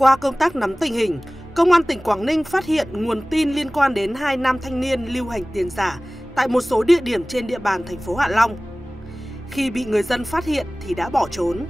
Qua công tác nắm tình hình, Công an tỉnh Quảng Ninh phát hiện nguồn tin liên quan đến hai nam thanh niên lưu hành tiền giả tại một số địa điểm trên địa bàn thành phố Hạ Long. Khi bị người dân phát hiện thì đã bỏ trốn.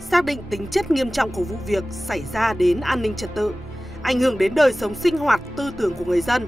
Xác định tính chất nghiêm trọng của vụ việc xảy ra đến an ninh trật tự, ảnh hưởng đến đời sống sinh hoạt tư tưởng của người dân.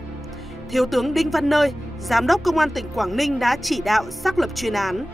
Thiếu tướng Đinh Văn Nơi, Giám đốc Công an tỉnh Quảng Ninh đã chỉ đạo xác lập chuyên án.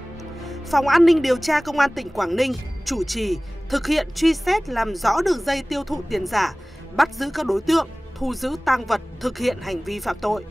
Phòng An ninh điều tra Công an tỉnh Quảng Ninh chủ trì thực hiện truy xét làm rõ đường dây tiêu thụ tiền giả, bắt giữ các đối tượng, thu giữ tang vật thực hiện hành vi phạm tội.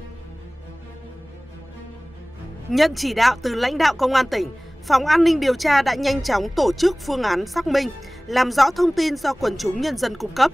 Nhận chỉ đạo từ lãnh đạo công an tỉnh, Phòng An ninh điều tra đã nhanh chóng tổ chức phương án xác minh, làm rõ thông tin do quần chúng nhân dân cung cấp.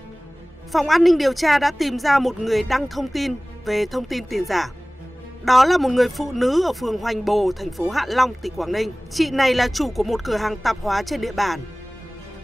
Phòng An ninh điều tra đã tìm ra một người đăng thông tin về thông tin tiền giả. Đó là một người phụ nữ ở phường Hoành Bồ, thành phố Hạ Long, tỉnh Quảng Ninh. Chị này là chủ của một cửa hàng tạp hóa trên địa bàn.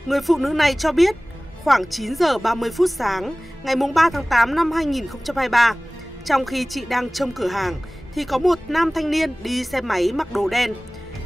Người phụ nữ này cho biết, khoảng 9 giờ 30 phút sáng, ngày 3 tháng 8 năm 2023, trong khi chị đang trông cửa hàng, thì có một nam thanh niên đi xe máy mặc đồ đen,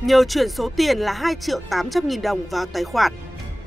nhờ chuyển số tiền là 2 triệu 800 nghìn đồng vào tài khoản.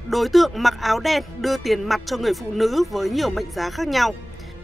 Đối tượng mặc áo đen đưa tiền mặt cho người phụ nữ với nhiều mệnh giá khác nhau.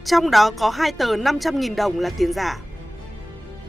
Trong đó có hai tờ 500 nghìn đồng là tiền giả.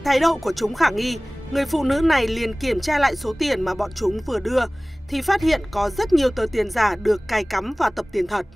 Thái độ của chúng khả nghi, người phụ nữ này liền kiểm tra lại số tiền mà bọn chúng vừa đưa thì phát hiện có rất nhiều tờ tiền giả được cài cắm vào tập tiền thật.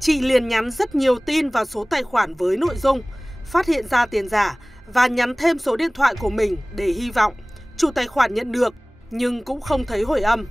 Chị liền nhắn rất nhiều tin vào số tài khoản với nội dung phát hiện ra tiền giả và nhắn thêm số điện thoại của mình để hy vọng chủ tài khoản nhận được nhưng cũng không thấy hồi âm.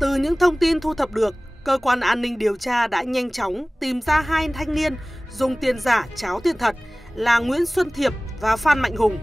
Từ những thông tin thu thập được, cơ quan an ninh điều tra đã nhanh chóng tìm ra hai thanh niên dùng tiền giả cháo tiền thật là Nguyễn Xuân Thiệp và Phan Mạnh Hùng,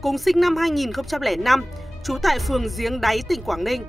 cùng sinh năm 2005, trú tại phường Giếng Đáy, tỉnh Quảng Ninh.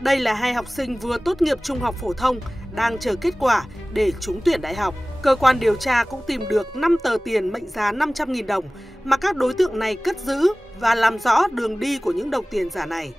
Đây là hai học sinh vừa tốt nghiệp trung học phổ thông, đang chờ kết quả để trúng tuyển đại học. Cơ quan điều tra cũng tìm được 5 tờ tiền mệnh giá 500.000 đồng mà các đối tượng này cất giữ và làm rõ đường đi của những đồng tiền giả này.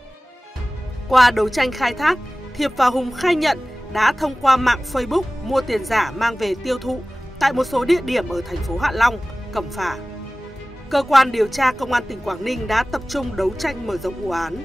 Qua đấu tranh khai thác, Thiệp và Hùng khai nhận đã thông qua mạng Facebook mua tiền giả mang về tiêu thụ tại một số địa điểm ở thành phố Hạ Long, Cẩm Phả. Cơ quan điều tra Công an tỉnh Quảng Ninh đã tập trung đấu tranh mở rộng vụ án.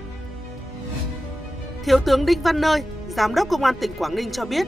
Thiếu tướng Đinh Văn Nơi, Giám đốc Công an tỉnh Quảng Ninh cho biết,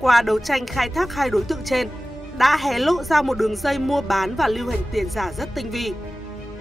qua đấu tranh khai thác hai đối tượng trên, đã hé lộ ra một đường dây mua bán và lưu hành tiền giả rất tinh vi.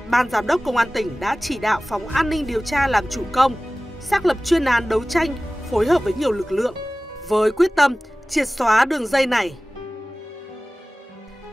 Ban giám đốc công an tỉnh đã chỉ đạo phòng an ninh điều tra làm chủ công, xác lập chuyên án đấu tranh, phối hợp với nhiều lực lượng, với quyết tâm triệt xóa đường dây này.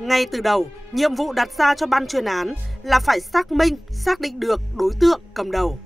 Ngay từ đầu, nhiệm vụ đặt ra cho ban chuyên án là phải xác minh, xác định được đối tượng cầm đầu.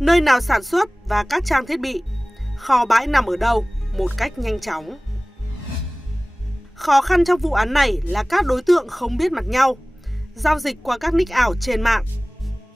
Nơi nào sản xuất và các trang thiết bị, kho bãi nằm ở đâu một cách nhanh chóng. Khó khăn trong vụ án này là các đối tượng không biết mặt nhau, giao dịch qua các nick ảo trên mạng.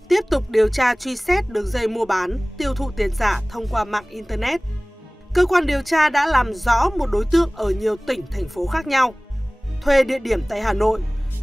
Tiếp tục điều tra truy xét đường dây mua bán, tiêu thụ tiền giả thông qua mạng Internet. Cơ quan điều tra đã làm rõ một đối tượng ở nhiều tỉnh, thành phố khác nhau. Thuê địa điểm tại Hà Nội,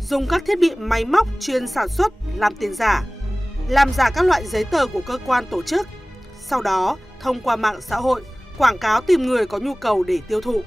dùng các thiết bị máy móc chuyên sản xuất làm tiền giả, làm giả các loại giấy tờ của cơ quan tổ chức. Sau đó, thông qua mạng xã hội, quảng cáo tìm người có nhu cầu để tiêu thụ.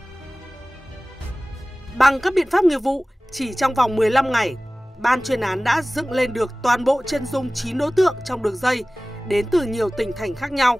Bằng các biện pháp nghiệp vụ, chỉ trong vòng 15 ngày, ban chuyên án đã dựng lên được toàn bộ chân dung 9 đối tượng trong đường dây đến từ nhiều tỉnh thành khác nhau.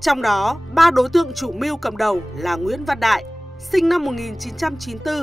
Trong đó, ba đối tượng chủ mưu cầm đầu là Nguyễn Văn Đại, sinh năm 1994,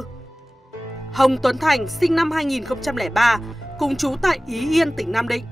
Hồng Tuấn Thành, sinh năm 2003, cùng chú tại Ý Yên, tỉnh Nam Định.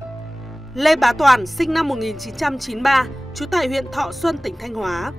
Lê Bá Toàn, sinh năm 1993, trú tại huyện Thọ Xuân, tỉnh Thanh Hóa.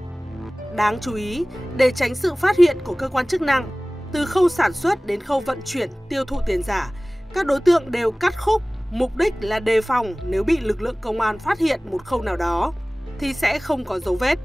Đáng chú ý, để tránh sự phát hiện của cơ quan chức năng, từ khâu sản xuất đến khâu vận chuyển, tiêu thụ tiền giả, các đối tượng đều cắt khúc, mục đích là đề phòng nếu bị lực lượng công an phát hiện một khâu nào đó thì sẽ không có dấu vết.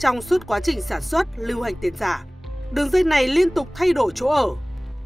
Trong suốt quá trình sản xuất, lưu hành tiền giả, đường dây này liên tục thay đổi chỗ ở.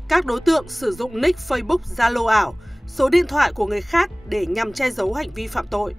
Các đối tượng sử dụng nick Facebook Zalo ảo, số điện thoại của người khác để nhằm che giấu hành vi phạm tội.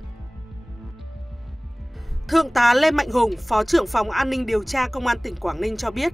Thượng tá Lê Mạnh Hùng, Phó trưởng phòng an ninh điều tra Công an tỉnh Quảng Ninh cho biết,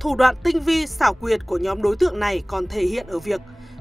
thủ đoạn tinh vi xảo quyệt của nhóm đối tượng này còn thể hiện ở việc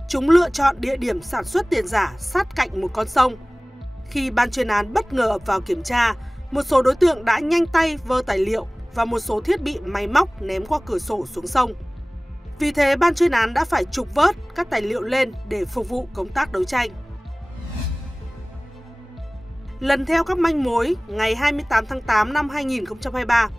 chúng lựa chọn địa điểm sản xuất tiền giả sát cạnh một con sông. Khi ban chuyên án bất ngờ ập vào kiểm tra, một số đối tượng đã nhanh tay vơ tài liệu và một số thiết bị máy móc ném qua cửa sổ xuống sông. Vì thế ban chuyên án đã phải trục vớt các tài liệu lên để phục vụ công tác đấu tranh. Lần theo các manh mối, ngày 28 tháng 8 năm 2023,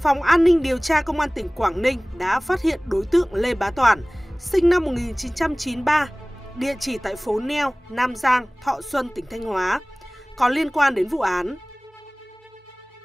Phòng An ninh điều tra Công an tỉnh Quảng Ninh đã phát hiện đối tượng Lê Bá Toàn, sinh năm 1993, địa chỉ tại phố Neo, Nam Giang, Thọ Xuân, tỉnh Thanh Hóa, có liên quan đến vụ án.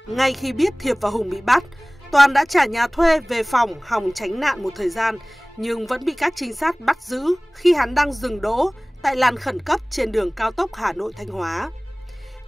Ngay khi biết Thiệp và Hùng bị bắt, Toàn đã trả nhà thuê về phòng hòng tránh nạn một thời gian, nhưng vẫn bị các trinh sát bắt giữ khi hắn đang dừng đỗ tại làn khẩn cấp trên đường cao tốc Hà Nội Thanh Hóa.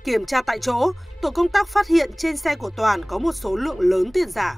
Kiểm tra tại chỗ, tổ công tác phát hiện trên xe của Toàn có một số lượng lớn tiền giả.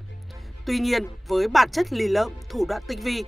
Tuy nhiên, với bản chất lì lợm, thủ đoạn tinh vi,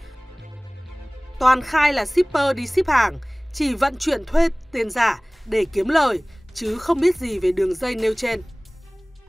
Toàn khai là shipper đi ship hàng, chỉ vận chuyển thuê tiền giả để kiếm lời, chứ không biết gì về đường dây nêu trên.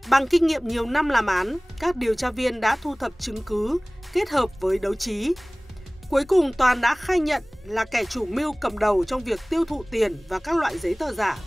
Bằng kinh nghiệm nhiều năm làm án, các điều tra viên đã thu thập chứng cứ kết hợp với đấu trí. Cuối cùng Toàn đã khai nhận là kẻ chủ mưu cầm đầu trong việc tiêu thụ tiền và các loại giấy tờ giả.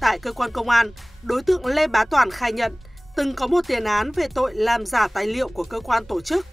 Tại cơ quan công an, đối tượng Lê Bá Toàn khai nhận từng có một tiền án về tội làm giả tài liệu của cơ quan tổ chức.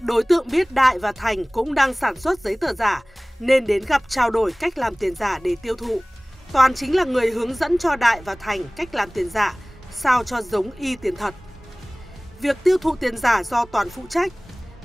Đối tượng biết Đại và Thành cũng đang sản xuất giấy tờ giả nên đến gặp trao đổi cách làm tiền giả để tiêu thụ. Toàn chính là người hướng dẫn cho Đại và Thành cách làm tiền giả, sao cho giống y tiền thật. Việc tiêu thụ tiền giả do Toàn phụ trách.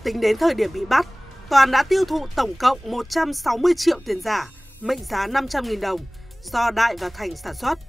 Tính đến thời điểm bị bắt, Toàn đã tiêu thụ tổng cộng 160 triệu tiền giả, mệnh giá 500.000 đồng, do Đại và Thành sản xuất.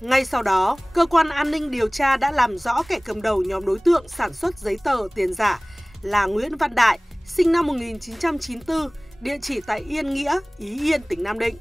Ngay sau đó, cơ quan an ninh điều tra đã làm rõ kẻ cầm đầu nhóm đối tượng sản xuất giấy tờ tiền giả là Nguyễn Văn Đại, sinh năm 1994, địa chỉ tại Yên Nghĩa, Ý Yên, tỉnh Nam Định.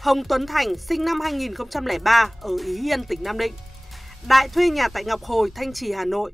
Hồng Tuấn Thành, sinh năm 2003, ở Ý Yên, tỉnh Nam Định. Đại thuê nhà tại Ngọc Hồi, Thanh Trì, Hà Nội.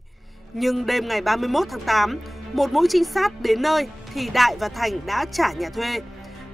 Nhưng đêm ngày 31 tháng 8, một mũi trinh sát đến nơi thì Đại và Thành đã trả nhà thuê,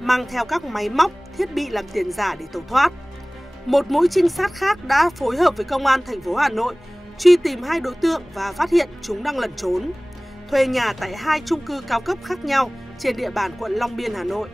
mang theo các máy móc, thiết bị làm tiền giả để tẩu thoát. Một mũi trinh sát khác đã phối hợp với công an thành phố Hà Nội truy tìm hai đối tượng và phát hiện chúng đang lẩn trốn, thuê nhà tại hai chung cư cao cấp khác nhau trên địa bàn quận Long Biên, Hà Nội.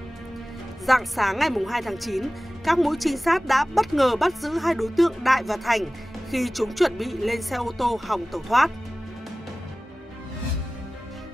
Dạng sáng ngày 2 tháng 9, các mũi trinh sát đã bất ngờ bắt giữ hai đối tượng Đại và Thành khi chúng chuẩn bị lên xe ô tô hòng tẩu thoát.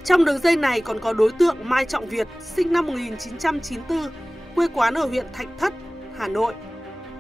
Trong đường dây này còn có đối tượng Mai Trọng Việt, sinh năm 1994, quê quán ở huyện Thạch Thất, Hà Nội,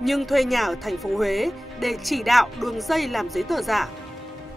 nhưng thuê nhà ở thành phố Huế để chỉ đạo đường dây làm giấy tờ giả.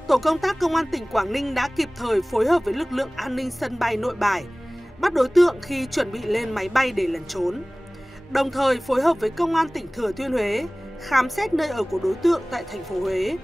Tổ công tác công an tỉnh Quảng Ninh đã kịp thời phối hợp với lực lượng an ninh sân bay Nội Bài, bắt đối tượng khi chuẩn bị lên máy bay để lẩn trốn. Đồng thời phối hợp với công an tỉnh Thừa Thiên Huế khám xét nơi ở của đối tượng tại thành phố Huế,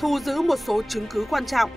thu giữ một số chứng cứ quan trọng.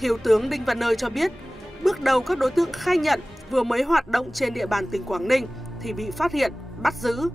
Thiếu tướng Đinh Văn Nơi cho biết, bước đầu các đối tượng khai nhận vừa mới hoạt động trên địa bàn tỉnh Quảng Ninh thì bị phát hiện, bắt giữ.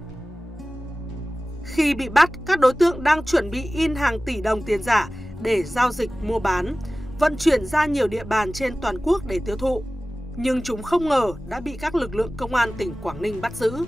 Khi bị bắt, các đối tượng đang chuẩn bị in hàng tỷ đồng tiền giả để giao dịch mua bán, vận chuyển ra nhiều địa bàn trên toàn quốc để tiêu thụ. Nhưng chúng không ngờ đã bị các lực lượng công an tỉnh Quảng Ninh bắt giữ.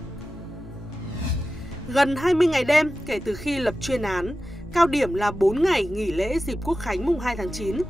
Gần 20 ngày đêm kể từ khi lập chuyên án, cao điểm là 4 ngày nghỉ lễ dịp Quốc khánh mùng 2 tháng 9.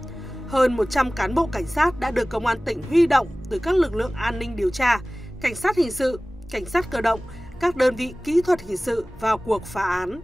Hơn 100 cán bộ cảnh sát đã được công an tỉnh huy động từ các lực lượng an ninh điều tra, cảnh sát hình sự, cảnh sát cơ động, các đơn vị kỹ thuật hình sự vào cuộc phá án.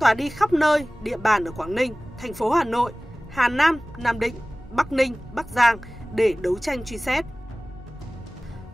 Tỏa đi khắp nơi, địa bàn ở Quảng Ninh, thành phố Hà Nội, Hà Nam, Nam Định, Bắc Ninh, Bắc Giang để đấu tranh truy xét.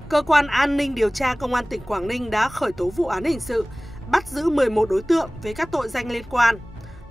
Cơ quan an ninh điều tra công an tỉnh Quảng Ninh đã khởi tố vụ án hình sự, bắt giữ 11 đối tượng với các tội danh liên quan,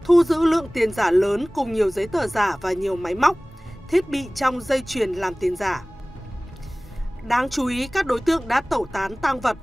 thu giữ lượng tiền giả lớn cùng nhiều giấy tờ giả và nhiều máy móc, thiết bị trong dây chuyền làm tiền giả. Đáng chú ý các đối tượng đã tẩu tán tăng vật,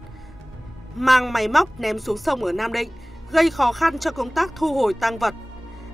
mang máy móc ném xuống sông ở Nam Định, gây khó khăn cho công tác thu hồi tăng vật.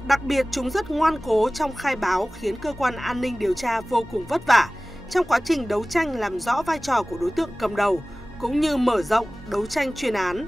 Đặc biệt chúng rất ngoan cố trong khai báo khiến cơ quan an ninh điều tra vô cùng vất vả trong quá trình đấu tranh làm rõ vai trò của đối tượng cầm đầu cũng như mở rộng đấu tranh chuyên án,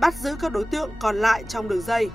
bắt giữ các đối tượng còn lại trong đường dây.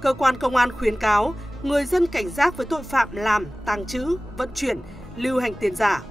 Cơ quan công an khuyến cáo người dân cảnh giác với tội phạm làm, tàng trữ, vận chuyển, lưu hành tiền giả.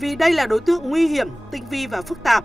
Vì đây là đối tượng nguy hiểm, tinh vi và phức tạp.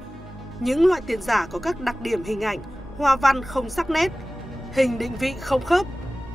Những loại tiền giả có các đặc điểm hình ảnh, hoa văn không sắc nét, hình định vị không khớp,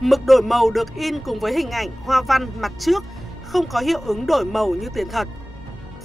mực đổi màu được in cùng với hình ảnh, hoa văn mặt trước không có hiệu ứng đổi màu như tiền thật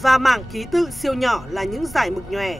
và mảng ký tự siêu nhỏ là những giải mực nhòe.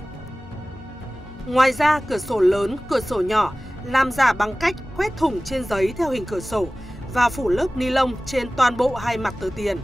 Ngoài ra, cửa sổ lớn, cửa sổ nhỏ làm giả bằng cách quét thủng trên giấy theo hình cửa sổ và phủ lớp ni lông trên toàn bộ hai mặt tờ tiền.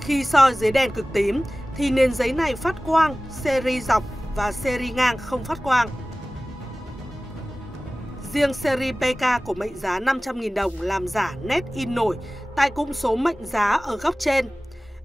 Khi soi dưới đèn cực tím thì nền giấy này phát quang, seri dọc và seri ngang không phát quang. Riêng series PK của mệnh giá 500.000 đồng làm giả nét in nổi tại cụm số mệnh giá ở góc trên,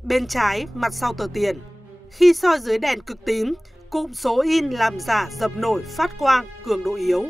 bên trái mặt sau tờ tiền. Khi soi dưới đèn cực tím, cụm số in làm giả dập nổi phát quang cường độ yếu.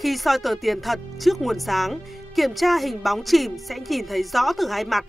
Khi soi tờ tiền thật trước nguồn sáng, kiểm tra hình bóng chìm sẽ nhìn thấy rõ từ hai mặt.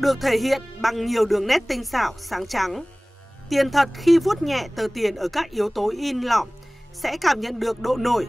Được thể hiện bằng nhiều đường nét tinh xảo, sáng trắng. Tiền thật khi vuốt nhẹ tờ tiền ở các yếu tố in lỏng sẽ cảm nhận được độ nổi.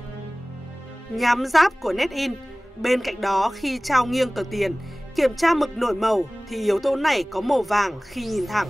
Nhám giáp của nét in, bên cạnh đó khi trao nghiêng tờ tiền, kiểm tra mực nổi màu thì yếu tố này có màu vàng khi nhìn thẳng.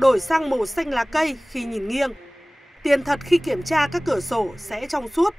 Đổi sang màu xanh lá cây khi nhìn nghiêng. Tiền thật khi kiểm tra các cửa sổ sẽ trong suốt,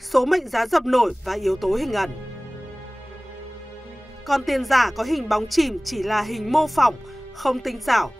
số mệnh giá dập nổi và yếu tố hình ẩn. Còn tiền giả có hình bóng chìm chỉ là hình mô phỏng, không tinh xảo.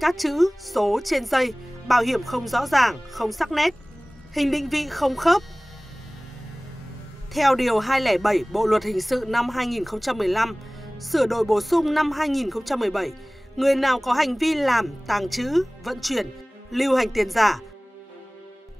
Các chữ, số trên dây, bảo hiểm không rõ ràng, không sắc nét. Hình định vị không khớp. Theo Điều 207 Bộ Luật Hình sự năm 2015, sửa đổi bổ sung năm 2017, người nào có hành vi làm, tàng trữ, vận chuyển, lưu hành tiền giả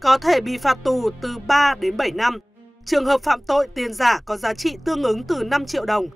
có thể bị phạt tù từ 3 đến 7 năm. Trường hợp phạm tội tiền giả có giá trị tương ứng từ 5 triệu đồng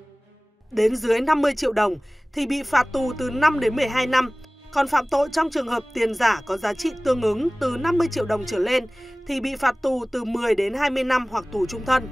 đến dưới 50 triệu đồng thì bị phạt tù từ 5 đến 12 năm. Còn phạm tội trong trường hợp tiền giả có giá trị tương ứng từ 50 triệu đồng trở lên thì bị phạt tù từ 10 đến 20 năm hoặc tù trung thân.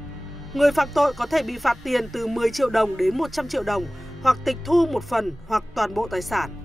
Người phạm tội có thể bị phạt tiền từ 10 triệu đồng đến 100 triệu đồng hoặc tịch thu một phần hoặc toàn bộ tài sản.